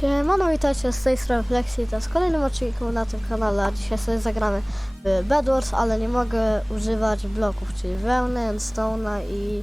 Siemano, witajcie z tej strony Flexi, to jest kolejnym odcinku na tym kanale, a dzisiaj sobie zagramy w Bedwars, ale nie mogę używać bloków, czyli wełny, stone'a i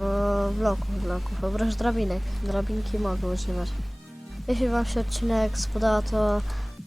e, bloków, bloków, oprócz drabinek, drabinki mogę używać. Jeśli wam się odcinek spodoba, to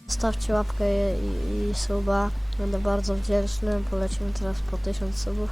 zostawcie łapkę i, i suba, będę bardzo wdzięczny, polecimy teraz po 1000 subów.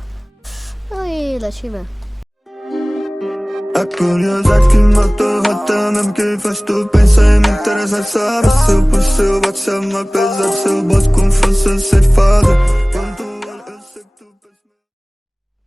No i lecimy. Na kiedyś tu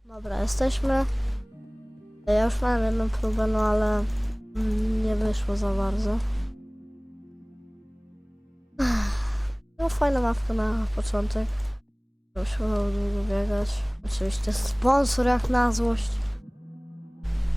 Dobra, jesteśmy. Ja już miałem jedną próbę, no ale nie wyszło za bardzo. No fajna mapka na początek. Musiało długo biegać. Oczywiście sponsor jak na złość.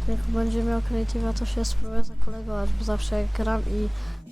Jak będzie miał creative'a, to się spróbuję zakolegować, bo zawsze jak gram i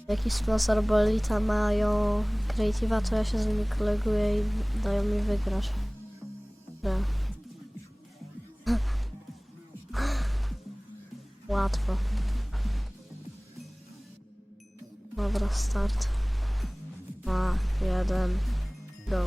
jakiś sponsor albo elita mają creative'a, to ja się z nimi koleguję i dają mi wygrać. Że Łatwo. Dobra, start. Dwa, jeden, go.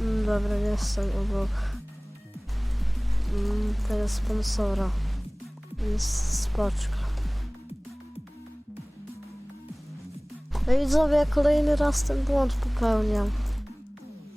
Mm, Dobra, jestem obok mm, tego sponsora. Jest spoczko. No i kolejny raz ten błąd popełniam.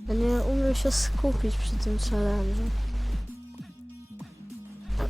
Ja nie umiem się skupić przy tym challenge'u.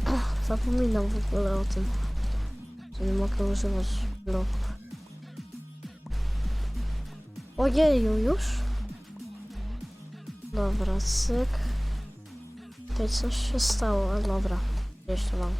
Zapominam w ogóle o tym, że nie mogę używać bloków. Ojeju, już? Dobra, cyk. Tutaj coś się stało, a dobra. To mam.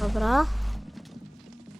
Dobra.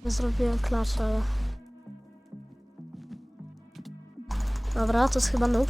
Nie zrobiłem klacza, ale... Dobra, to jest chyba noob.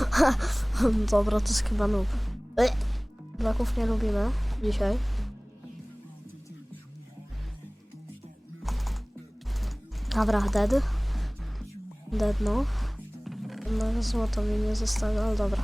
Dobra, to jest chyba noob. Ej, Bloków nie lubimy dzisiaj. Dobra, dead. Dead no. No złoto mi nie zostało, ale dobra.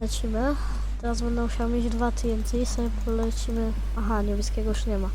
Lecimy. Teraz będę musiał mieć dwa TNT i sobie polecimy. Aha, niebieskiego już nie ma.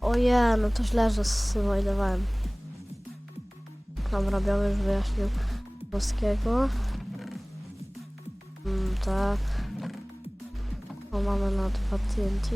Oje, no to źle, że zwajdowałem. Dobra, biały już wyjaśnił polskiego. Mm, tak. O, mamy na dwa TNT.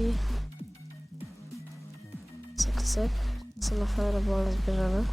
Cyk, cyk. Co na fireball zbierzemy.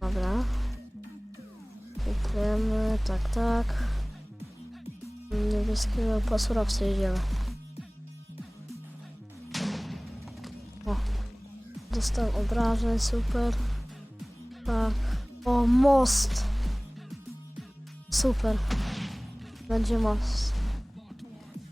Dobra. Tak, tak. Niebieskiego po surowce idziemy. O. Dostałem obrażeń, super. Tak. O, most! Super. Będzie most.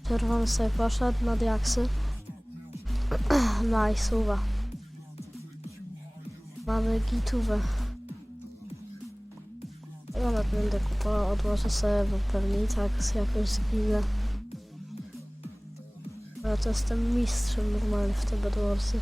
Czerwony sobie poszedł na diaksy. nice, uwa. Mamy gitówę. Ja nawet będę kupował, odłożę sobie, bo pewnie i tak jakoś zginę. Ale to jestem mistrzem normalnie w te Bedwarsy.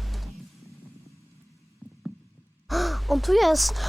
On tu jest!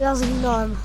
Ja zginąłem.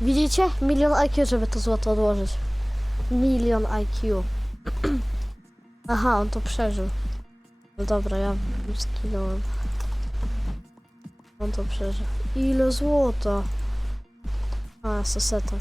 Widzicie? Milion IQ, żeby to złoto odłożyć. Milion IQ. Aha, on to przeżył. No dobra, ja zginąłem. On to przeżył. Ile złota? A, soseta.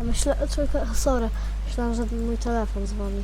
A, Myślę, czekaj, sorry. Myślałem, że mój telefon dzwoni.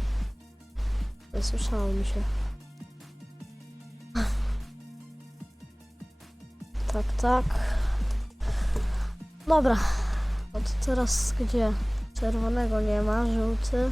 Słyszało mi się. Tak, tak. Dobra. No to teraz gdzie? Czerwonego nie ma, żółty.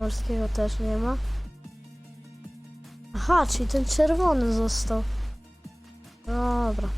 Morskiego też nie ma. Aha, czyli ten czerwony został. Dobra.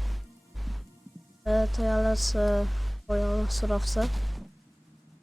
E, to ja lecę po surowce.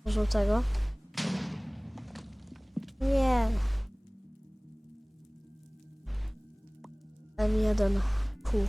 Żółtego. Nie. M1 Q.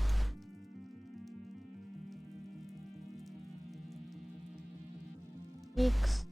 X.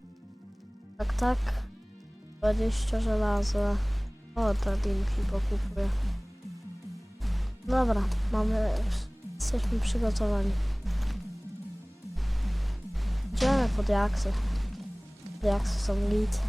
Tak, tak. 20 żelaza. O, drabinki pokupuję. Dobra, mamy... Jesteśmy przygotowani. pod jaksy. Jaksy są git.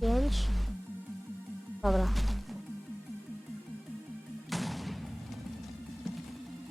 Pięć. Dobra.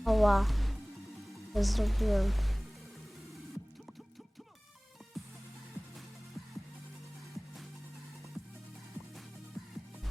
Oła. Nie zrobiłem.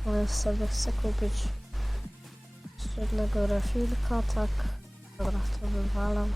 Ale sobie chcę kupić jednego refilka, tak. Dobra, to wywalam.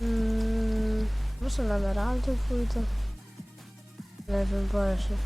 Mm, może na emeraldy pójdę? Nie wiem, boję się.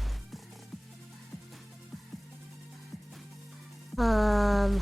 Um.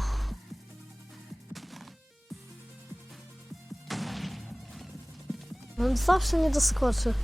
No zawsze nie doskoczy,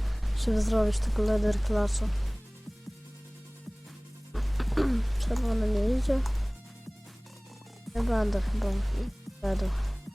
żeby zrobić tego leather clutcha. Czerwony nie idzie. Nie będę chyba wedł.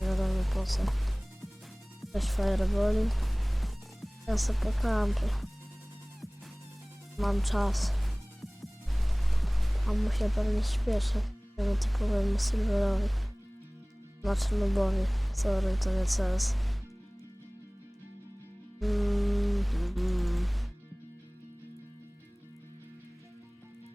Nie wiadomo po co. Coś fireboli. Ja sobie pokampię. Mam czas. A mu się pewnie śpieszy. Temu typowemu silverowi. Znaczy nubowi. Sorry, to nie CS. Mm,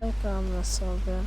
mm. Czekamy sobie.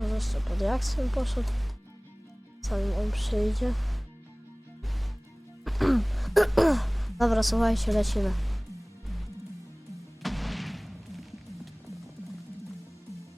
Może jeszcze pod jaksem poszedł? Zanim on przyjdzie. Dobra, słuchajcie, lecimy.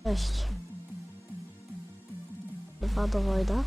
Cześć. Dwa do Wojda.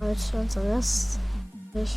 Ale czy on jest? Gdzieś.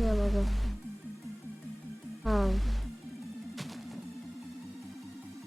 Nie mogę. A.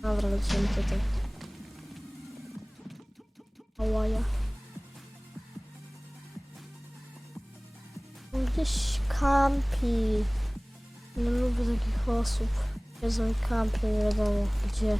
Dobra, lecimy tutaj. On Gdzieś kampi. Nie lubię takich osób. Siedzą i kampią, nie wiadomo gdzie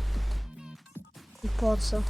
i po co.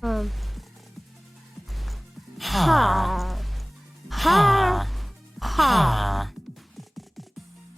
Hmm. Ha! Ha! Ha!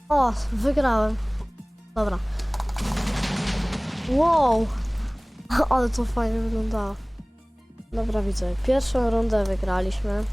O, wygrałem. Dobra. Wow! Ale to fajnie wyglądało. Dobra, widzę. Pierwszą rundę wygraliśmy.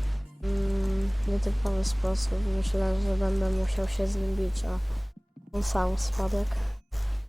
Mm, nietypowy sposób. Myślę, że będę musiał się z nim bić, a on sam spadł jak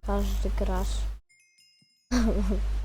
każdy gracz.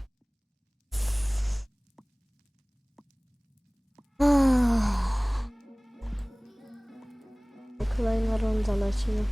Kolejna runda lecimy.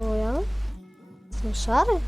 O ja? Jestem szary?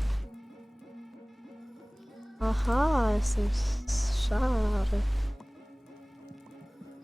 Aha, jestem szary.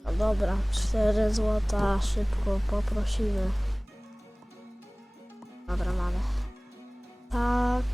No dobra, 4 złota, szybko poprosimy. Dobra, mamy. Tak.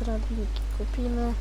Drabinki kupimy.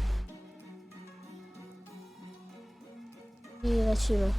I lecimy.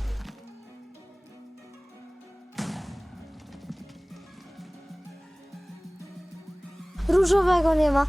Różowego nie ma.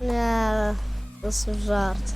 Nie, to jest żart.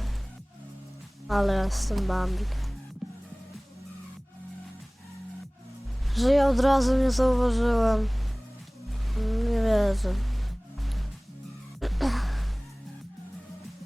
Ale jestem bambik. Że ja od razu nie zauważyłem. Nie wierzę.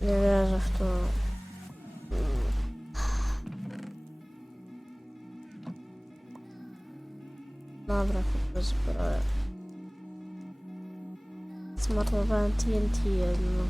Nie wierzę w to. Dobra, kupię zbroję. Zmarnowałem TNT jedno.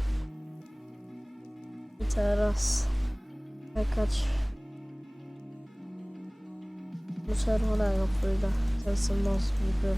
I teraz czekać. Do czerwonego pójdę. Ten co most był.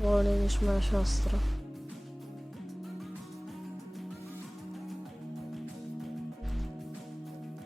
Wolniej niż moja siostra.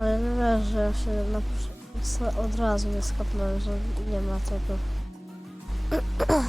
Ale nie wiesz, że ja się na, od razu nie skapnąłem, że nie ma tego.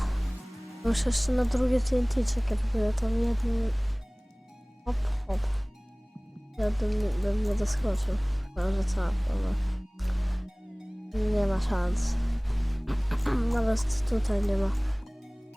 Muszę jeszcze na drugie TNT czekać, bo ja tam jeden... Hop, hop. Ja bym, bym nie doskoczył. Chyba, że tak, ale... Nie ma szans. Nawet tutaj nie ma.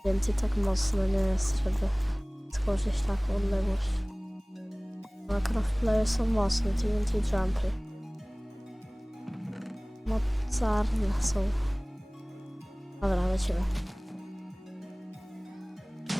TNT tak mocno nie jest, żeby skoczyć taką odległość. A crossplaye są mocne, TNT jumpy. Mocarne są. Dobra, lecimy.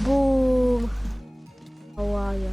Bum! Ołaja.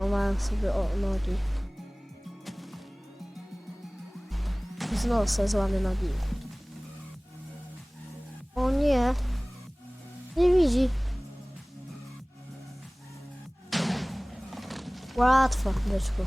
Łamałem sobie o nogi. Znowu sobie złamię nogi. O nie! Nie widzi. Łatwo, byczku.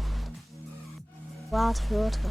Łatwiutko.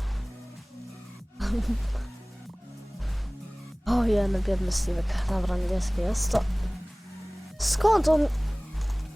o jeden biedny Steve'ek. Dobra, niebieski jest to. Skąd on?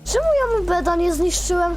Czemu ja mu beda nie zniszczyłem?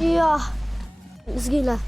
Ja zginę.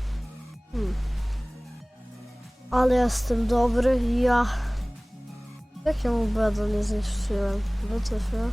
Hmm. Ale jestem dobry, ja. Jak ja mu beda nie zniszczyłem? No co się?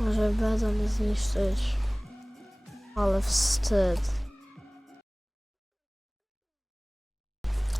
Może beda nie zniszczyć. Ale wstyd.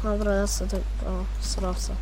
Dobra, ja sobie... O, surowce.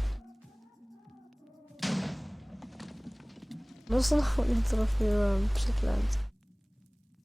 No znowu nie trafiłem, przeklęty.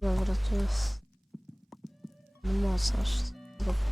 Dobra, tu jest... Mocarz.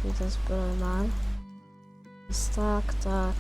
Pójdę z Brennan. Jest tak, tak,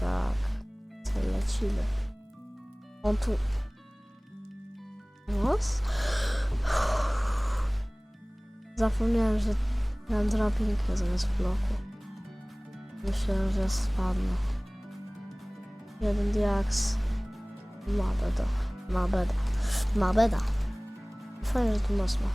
tak. Co lecimy. On tu... Nos? Zapomniałem, że miałem drabinkę zamiast bloku. Myślałem, że spadnę. Jeden diaks. Ma beda. Ma beda. Ma beda. Fajnie, że tu mocno.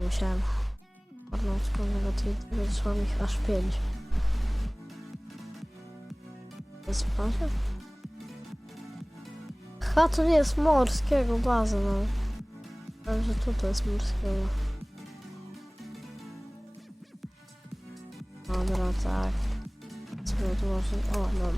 Musiałem marnąć pewnego tweeta, wyszło mi ich aż pięć. Jest w bazie? Ha, to nie jest morskiego baza, no. Ale że tutaj jest morskiego. Tak. Sobie odłożyć. O, no.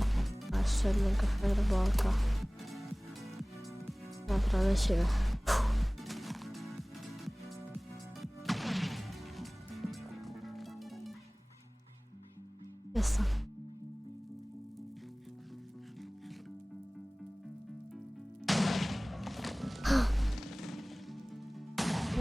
A jeszcze jednego fireballka. Dobra, lecimy.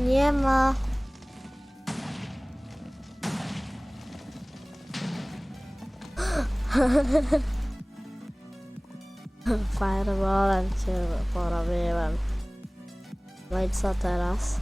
Nie ma. Fireballem cię porobiłem. No i co teraz?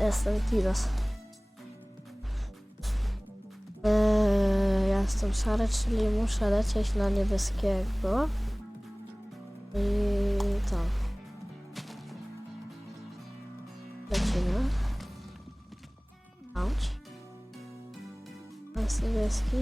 Jestem Tidos. Eee, ja jestem szary, czyli muszę lecieć na niebieskiego. I jest niebieski.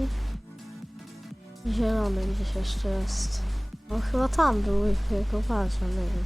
Zielony gdzieś jeszcze jest. No chyba tam był jego walcza, nie wiem.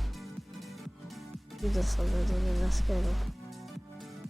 Idę sobie do niebieskiego.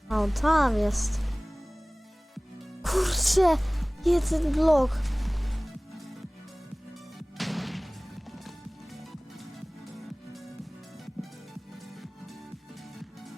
A on tam jest. Kurczę! Jeden blok.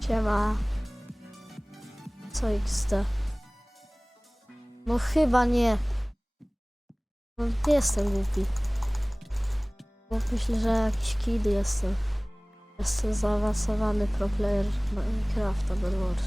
Siema. Co XD? No chyba nie. No nie jestem głupi. Bo myślę, że jakiś kid jestem. Jestem zaawansowany pro player Minecrafta Bedwars.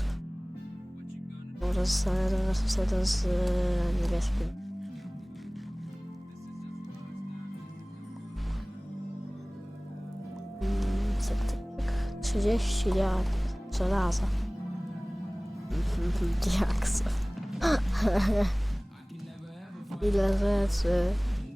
Może z jeden versus jeden z e, niebieskim. Cyk, cyk. 30 jak żelaza. Diaksów. Ile rzeczy.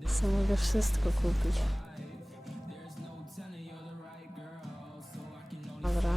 Co mogę wszystko kupić. Dobra.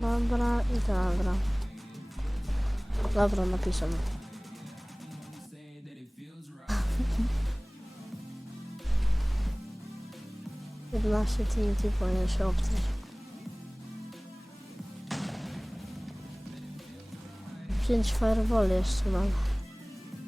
Dobra i dobra. Dobra, napiszemy. Jedenaście TNT powinien się obciąć. Pięć fireball jeszcze mam.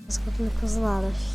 Tylko tylko znaleźć.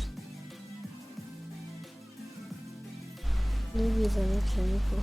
Nie widzę silniku.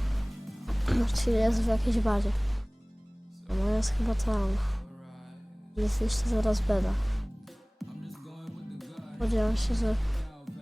Znaczy jest w jakiejś bazie. Moja jest chyba tam. Jest jeszcze zaraz beda. Spodziewam się, że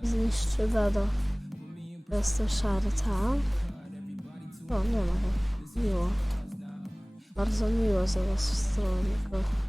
zniszczy beda. Jestem szary tam. O, nie ma go. Miło. Bardzo miło z was strony, tylko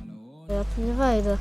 ja tu nie wejdę.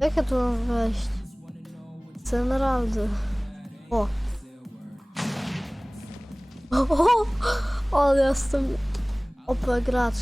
Jak ja tu mam wejść? Emeraldy. O! O! ale jestem OP gracz.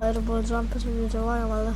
Airball jumpy nie działają, ale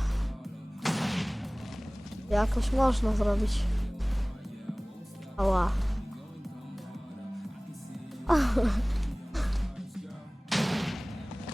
jakoś można zrobić. Ała.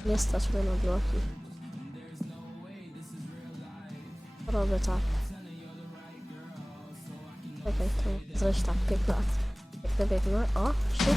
Nie stać mnie na bloki. Robię tak. Czekaj, to zrobić tak, biegnę. Biegnę, biegnę. O, się.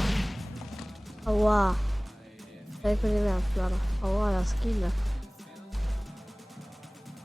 Ała. Tego nie miałem w planach. Ała, ja zginę.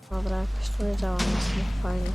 Dobra, jakoś tu nie działa mocno. Fajnie.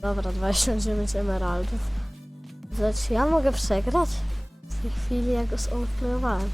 Dobra, 29 emeraldów. Znaczy, ja mogę przegrać? W tej chwili ja go zoutplayowałem.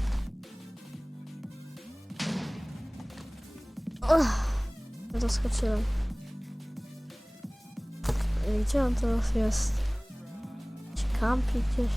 Doskoczyłem. I Gdzie on teraz jest? Czy kampi gdzieś?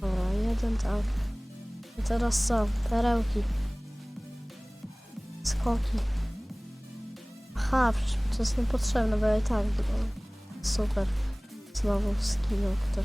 Dobra, jeden tam. I teraz co? Perełki. Skoki. Aha, to jest niepotrzebne, bo ja i tak. Super. Znowu skinął ktoś.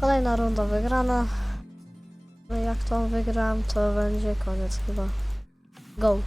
Kolejna runda wygrana. No jak tą wygram, to będzie koniec chyba. Go.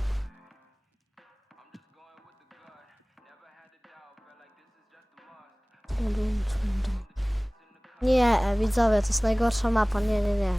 Nie, e, widzowie, to jest najgorsza mapa. Nie, nie, nie.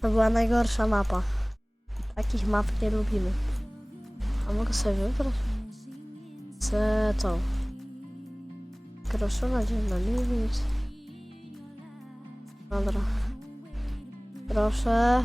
To była najgorsza mapa. Takich map nie lubimy. A mogę sobie wybrać? Chcę to. Groszona dzienna limit. Dobra. Proszę.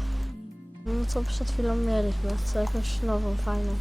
No co przed chwilą mieliśmy. Chcę jakąś nową, fajną.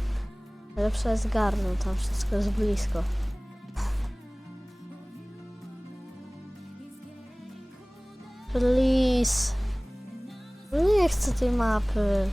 Lepsza jest garną, tam wszystko jest blisko. Please. Nie chcę tej mapy.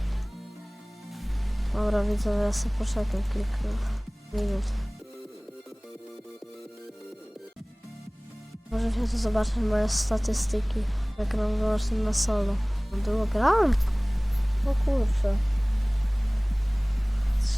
Dobra, widzę, ja sobie poczekam kilka minut. Może się tu zobaczyć moje statystyki. Jak gram wyłącznie na solo. No było grałem? O kurczę.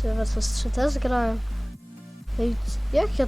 3 vs 3 też grałem. Ej, jak ja...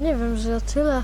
Nie wiem, że ja tyle...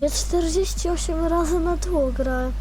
Ja 48 razy na duo grałem.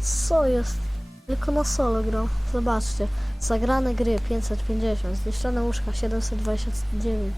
Co jest? Tylko na solo gram. Zobaczcie. Zagrane gry 550, zniszczone łóżka 729,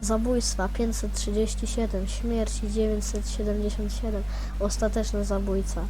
zabójstwa 537, śmierci 977, ostateczny zabójca.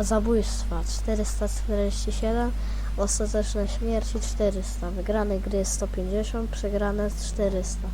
Zabójstwa 447, ostateczne śmierci 400, wygrane gry 150, przegrane 400.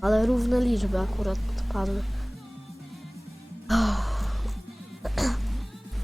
Ale równe liczby akurat padły.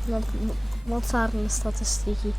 No, m- mocarne statystyki.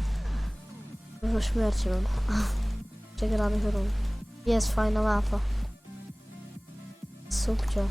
Dużo śmierci mam. Przegranych rund. Jest fajna mapa. Subcio.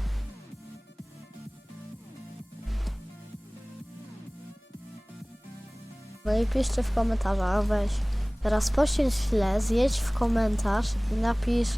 No i piszcie w komentarzach, weź. Teraz poświęć chwilę, zjedź w komentarz i napisz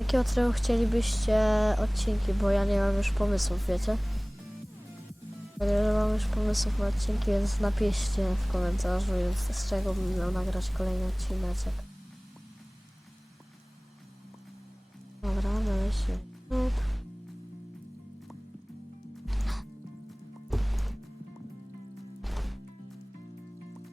jakiego trybu chcielibyście odcinki, bo ja nie mam już pomysłów, wiecie? Ja nie mam już pomysłów na odcinki, więc napiszcie w komentarzu, z czego bym miał nagrać kolejny odcineczek.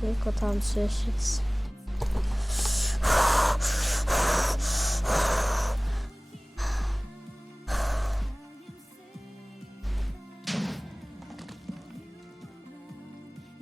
Tylko tam 30.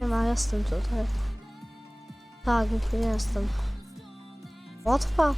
Nie ma, jestem tutaj. Tak, jestem. Łatwa?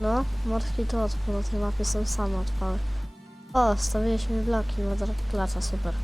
No, mordki to łatwo, na tej mapie są same odpały. O, stawiliśmy bloki na klacza, super.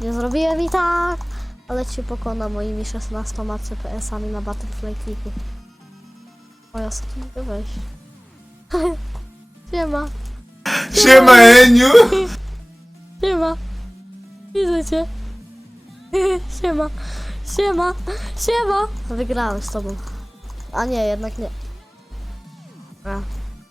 Nie zrobiłem i tak, ale cię pokona moimi 16 CPS-ami na Butterfly Clicku. O, ja sobie tu mogę wejść. Siema, Siema Eniu! siema. Widzę cię. Siema, Siema! Siema! Wygrałem z tobą. A nie, jednak nie. A,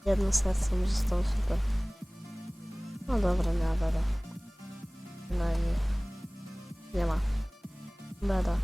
jedno serce mi zostało super. No dobra, nie ma beda. Przynajmniej. Nie ma. Beda.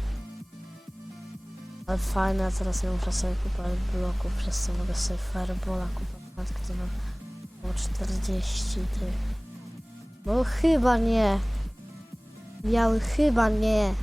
Ale fajne, a teraz nie muszę sobie kupować bloków, przez co mogę sobie Firebola kupować, który ma około 40 tych. No chyba nie. Biały chyba nie.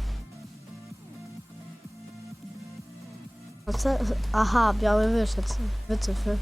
Co? Aha, biały wyszedł. Wycofy.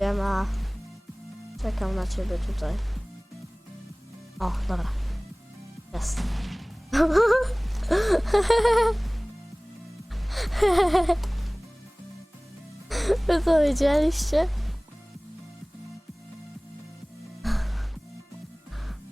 Wiem, a... Czekam na ciebie tutaj. O, dobra. Jest. Wy to widzieliście?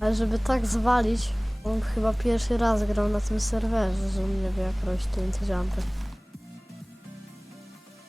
Ale żeby tak zwalić, on chyba pierwszy raz grał na tym serwerze, że on nie wie jak robić TNT jumpy.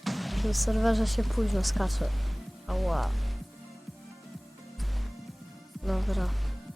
Na tym serwerze się późno skacze. Ała. Dobra.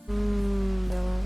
Mm, białego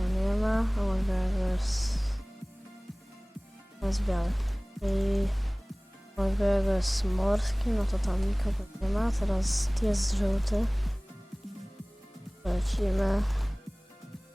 jest biały. I... Białego jest morski, no to tam nikogo nie ma. Teraz jest żółty. Lecimy.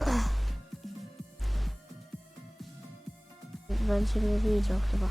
Będzie mnie widział chyba.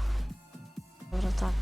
Dobra, tak.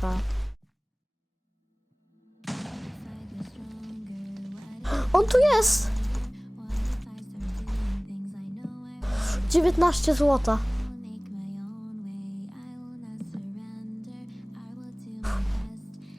To? On tu jest! 19 złota.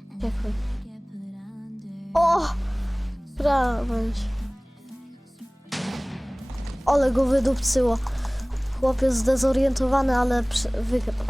Dziękuję. O! Krawędź. Ale go wydupcyło. Chłopiec zdezorientowany, ale wygrał.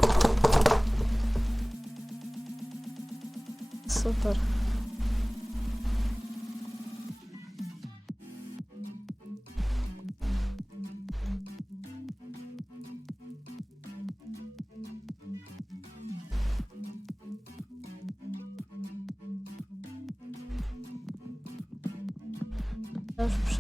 Super.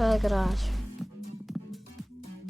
Przegrać.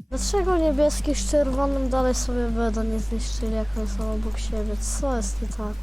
Dlaczego niebieski z czerwonym dalej sobie będą nie zniszczyli, jak one są obok siebie? Co jest nie tak?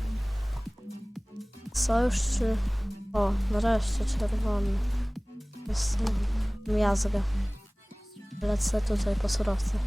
Sojusz czy... O, nareszcie czerwony. Jest miazga. Lecę tutaj po surowce.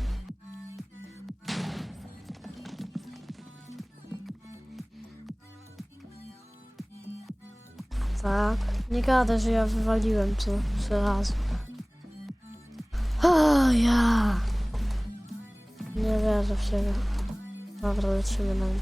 Tak. Nie gadaj, że ja wywaliłem tu trzy razy. Ja. Nie wierzę w siebie. Dobra, lecimy na nim.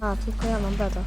A, tylko ja mam beda.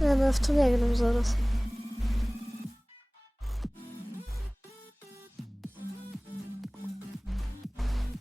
Nie no, w to nie gram zaraz.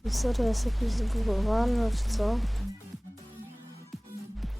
Serio jest jakiś zbugowany, czy co?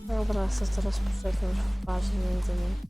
Dobra, ja sobie teraz poczekam, że wparzy między nimi.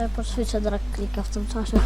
sobie poćwiczę drag klika w tym czasie.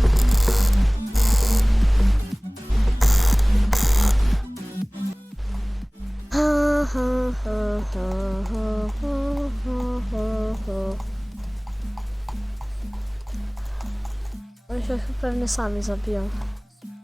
Oni się pewnie sami zabiją.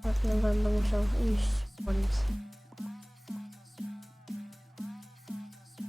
Pewnie będę musiał iść po nic.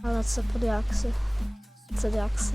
Ale co pod jaksy? Co jaksy?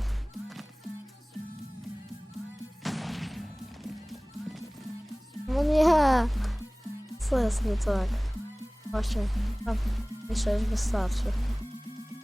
Jest nie tak? Właśnie, tam jeszcze już wystarczy.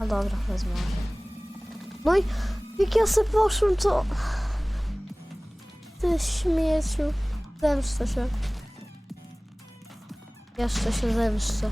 No dobra, wezmę. No i jak ja sobie poszłem, to... Ty śmieciu. Zemszczę się. Jeszcze się zemszczę.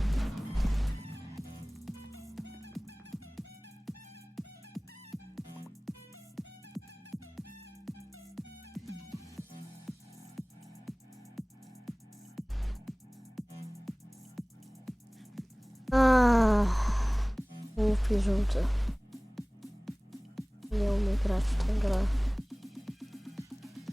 Nie umiem grać w tę grę.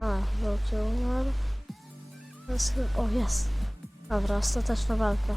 A, dobrze umarł. O, jest. Dobra, ostateczna walka.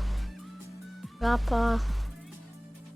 Gapa.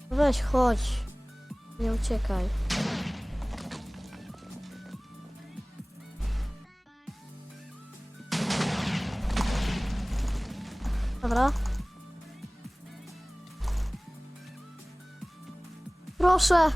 Weź, chodź. Nie uciekaj. Dobra. Proszę.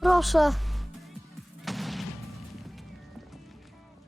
Proszę.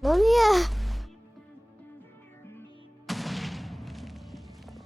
No nie.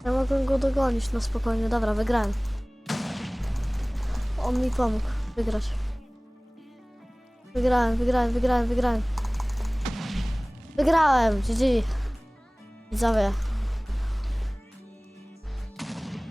Ja mogę go dogonić, no spokojnie. Dobra, wygrałem. On mi pomógł wygrać. Wygrałem, wygrałem, wygrałem, wygrałem. Wygrałem, GG. Widzowie.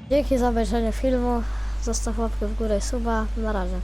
Dzięki za obejrzenie filmu. Zostaw łapkę w górę i suba. Na razie.